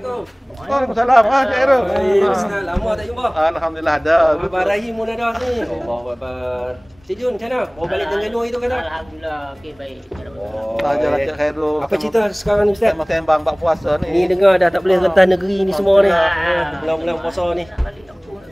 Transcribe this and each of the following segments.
Assalamualaikum. Waalaikumsalam. Ah, Cik Airul. Baik, Ustaz. Lama tak jumpa. Alhamdulillah ada. Abang Rahim pun ada ni. Allahu Akbar. Cik Jun, macam mana? Mau balik Terengganu itu kan? Alhamdulillah, okey baik. Oh, lah. Cik Khairul. Apa cerita sekarang ni Ustaz? Sembang-sembang bak puasa ni. Ni dengar dah tak boleh rentas negeri ni semua ni. Ah. Ah, Bulan-bulan puasa ni.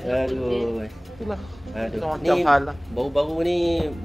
Aduh. Itulah. Aduh. Ni hal lah. baru-baru ni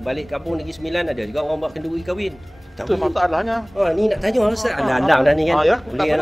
balik kampung Negeri Sembilan ada juga orang buat kenduri kahwin. Tak Itu masalahnya. Oh, ni nak tanya lah Ustaz. Anda-anda dah ni kan. Ah, ya. Boleh kan?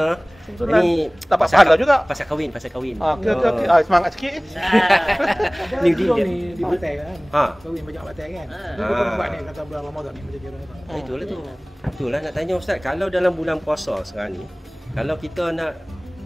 Ah? Kebetulan. Ni Dapat pasal pahala ka- juga. Pasal kahwin, pasal kahwin. Ah, okey okey okey. Oh. Ah, semangat sikit. Ni dia. Ni di batai kan. Ha. Kahwin banyak batai kan. Ah. Dia ni kata bulan Ramadan ni macam kira kata. Ah, itulah tu. Itulah nak tanya Ustaz, kalau dalam bulan puasa sekarang ni, kalau kita nak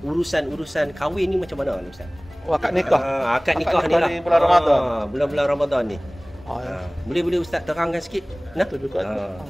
urusan-urusan kahwin ni macam mana ni Ustaz? Wakak nikah. Ah, akad Akad nikah ni nikah lah. di bulan Ramadan. Ah, bulan-bulan Ramadan ni. Ah. Ah, boleh-boleh Ustaz terangkan sikit? Nah. Itu juga. tu. Ah.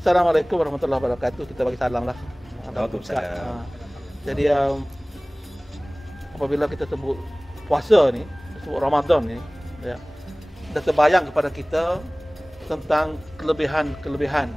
Assalamualaikum warahmatullahi wabarakatuh. Kita bagi salam lah. Waalaikumsalam. Ah, Jadi um, apabila kita sebut puasa ni, sebut Ramadan ni, ya, dah terbayang kepada kita tentang kelebihan-kelebihan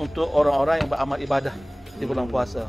untuk orang-orang yang beramal ibadah di bulan Hmm. puasa.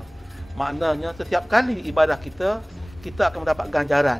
Maknanya setiap kali ibadah kita, kita akan mendapat ganjaran.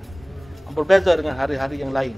Berbeza dengan hari-hari yang lain.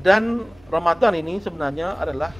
Dan Ramadan ini sebenarnya adalah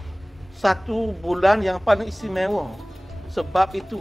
satu bulan yang paling istimewa. Sebab itu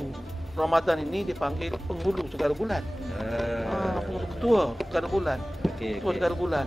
Ramadan ini dipanggil penghulu segala bulan. Ah, Ah. penghulu ketua segala bulan. Okey, Ketua okey. segala bulan.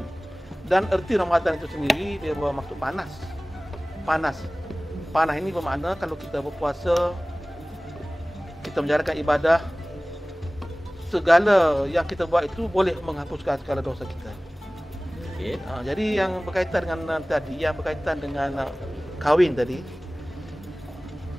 Dan erti Ramadan itu sendiri dia bermaksud panas. Panas. Panas ini bermakna kalau kita berpuasa kita menjalankan ibadah segala yang kita buat itu boleh menghapuskan segala dosa kita. Okey. Ha, jadi yang berkaitan dengan uh, tadi, yang berkaitan dengan uh, kahwin tadi.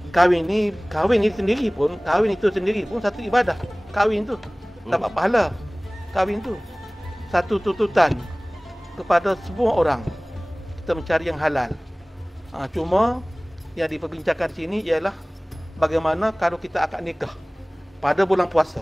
Kahwin ni, kahwin ni sendiri pun, kahwin itu sendiri pun satu ibadah. Kahwin tu dapat pahala. Kahwin tu satu tuntutan kepada semua orang. Kita mencari yang halal. Ha, cuma yang diperbincangkan di sini ialah bagaimana kalau kita akan nikah pada bulan puasa.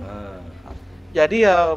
Ah. Jadi uh,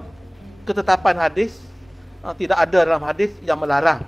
ketetapan hadis uh, tidak ada dalam hadis yang melarang.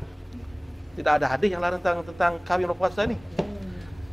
Tidak ada hadis yang larang tentang tentang kahwin berpuasa ni.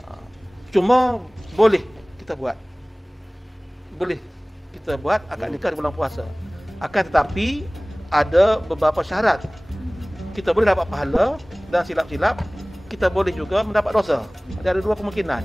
Uh, cuma boleh kita buat. Boleh kita buat akad nikah di bulan puasa. Akan tetapi ada beberapa syarat. Kita boleh dapat pahala dan silap-silap kita boleh juga mendapat dosa. Ada dua kemungkinan.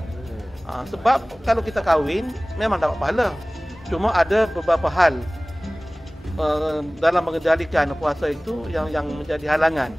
Ha, sebab kalau kita kahwin memang dapat pahala. Cuma ada beberapa hal uh, dalam mengendalikan puasa itu yang yang menjadi halangan.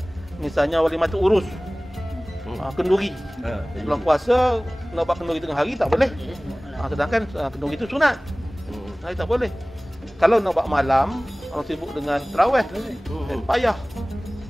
Misalnya walimat urus. Uh, kenduri. Ah. Bulan puasa nak buat kenduri tengah hari tak boleh. Ha, sedangkan uh, kenduri itu sunat. Hmm. Hari tak boleh. Kalau nak buat malam, orang sibuk dengan terawih, eh, payah.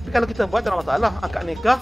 Tapi kalau kita buat tak ada masalah, akad nikah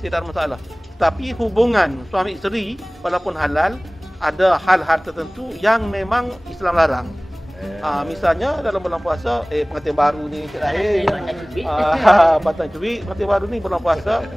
tidak ada masalah. Tapi hubungan suami isteri walaupun halal ada hal-hal tertentu yang memang Islam larang. Eh. Ah, misalnya dalam bulan puasa, eh pengantin baru ni Cik Rahim. Ah, batang cubit, pengantin baru ni bulan puasa.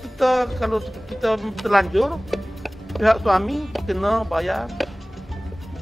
Kita kalau kita terlanjur pihak suami kena bayar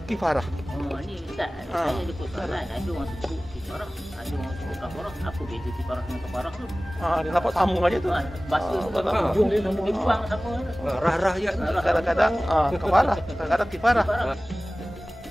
kifarah. Oh, ni Ustaz, Ah. saya ada soalan. Ada orang sebut kifarah, ada orang sebut kafarah. Apa beza kifarah dengan kafarah tu? Ah, dia nampak sambung aja tu. Ah, Bahasa Ah, sama. Ujung dia sama. Dia buang sama. Ah, Rah-rah je. Kadang-kadang ah, kifarah, kadang-kadang kifarah. Kifarah.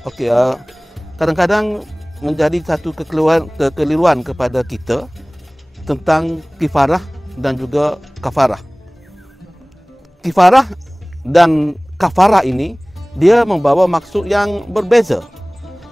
Okey, uh, kadang-kadang menjadi satu kekeliruan, kekeliruan kepada kita tentang kifarah dan juga kafarah. Kifarah dan kafarah ini dia membawa maksud yang berbeza.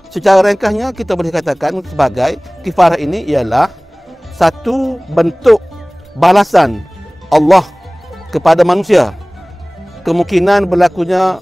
Secara ringkasnya kita boleh katakan sebagai kifarah ini ialah satu bentuk balasan Allah kepada manusia. Kemungkinan berlakunya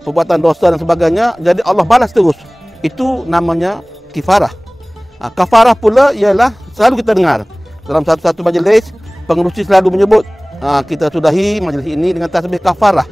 perbuatan dosa dan sebagainya jadi Allah balas terus itu namanya kifarah. Ha, kafarah pula ialah selalu kita dengar. Dalam satu-satu majlis pengerusi selalu menyebut ha, kita sudahi majlis ini dengan tasbih kafarah.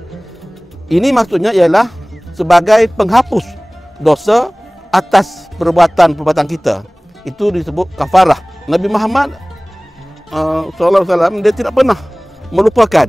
Ini maksudnya ialah sebagai penghapus dosa atas perbuatan-perbuatan kita. Itu disebut kafarah. Nabi Muhammad uh, alaihi wasallam dia tidak pernah melupakan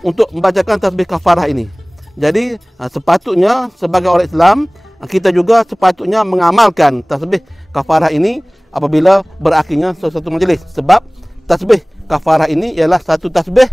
untuk membacakan tasbih kafarah ini. Jadi ha, sepatutnya sebagai orang Islam ha, kita juga sepatutnya mengamalkan tasbih kafarah ini apabila berakhirnya sesuatu majlis sebab tasbih kafarah ini ialah satu tasbih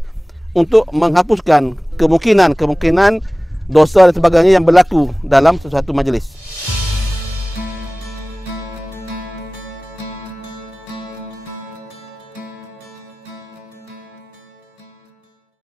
untuk menghapuskan kemungkinan-kemungkinan dosa dan sebagainya yang berlaku dalam sesuatu majlis.